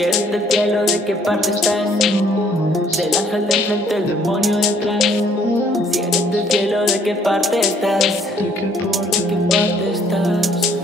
del cielo, ¿de qué parte estás? Del ángel del frente, el demonio detrás. Si eres del cielo, ¿de qué parte estás? ¿De qué parte estás?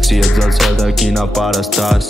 Si ets del cel, de quina part estàs?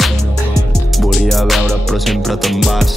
Volia veure però sempre te'n vas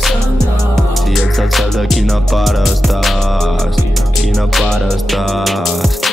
Si ets del cel, de quina part estàs? Quina part estàs?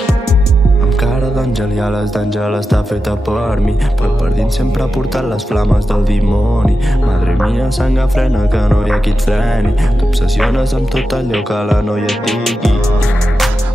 Cara d'àngel i ales d'àngel està feta per mi. Però per dins sempre ha portat les flames del dimoni. Madre mia, sanga frena que no hi ha qui et freni. T'obsessiones amb tot allò que la noia et digui.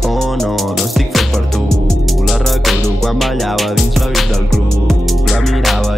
Oh no, no estic fet per tu. La recordo quan ballava dins la beat del club. La mirava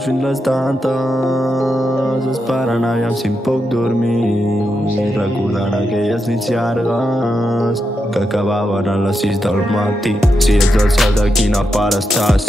temes fins les tantes Esperant aviam si em puc dormir. Recordant aquelles nits llargues Que acabaven a les 6 del matí. Si ets del cel de quina part estàs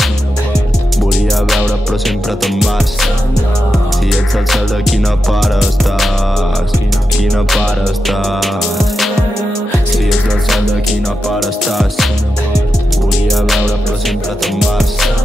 Volia veure però sempre te'n vas Si ets del cel de quina part estàs Quina part estàs Si ets del cel de quina part estàs Volia veure però sempre te'n vas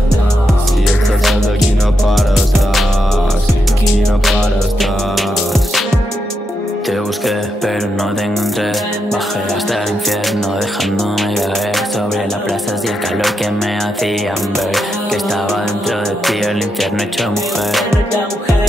Te busqué, pero no te encontré. Bajé hasta el infierno, dejándome caer sobre las plazas y el calor que me hacían ver que estaba dentro de ti el infierno hecho mujer.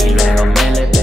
Y luego me levé,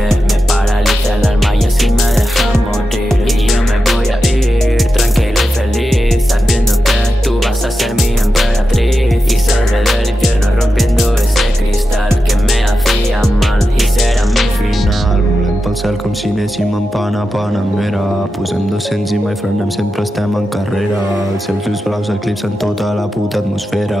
cel com si anéssim en pana, panamera Posem 200 i mai frenem, sempre estem en carrera. Els seus ulls blaus eclipsen tota la puta atmosfera.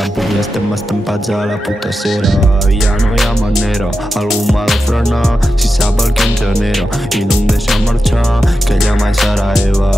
L'ampul i estem estampats a la puta cera. Ja no hi ha manera, algú m'ha de frenar Si sap el que em genera. I no em deixa marxar Que ella mai serà Eva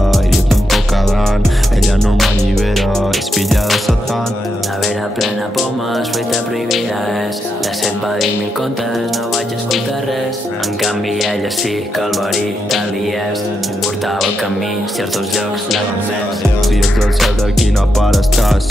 prohibida és. La set va dir mil contes, no vaig escoltar res. En canvi ella sí que el verí és. Em portava el camí, certs llocs la van més. Si ets del cel de quina part estàs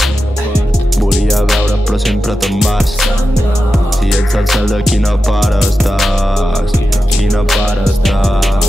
Volia veure però sempre te'n vas Si ets del cel de quina part estàs Quina part estàs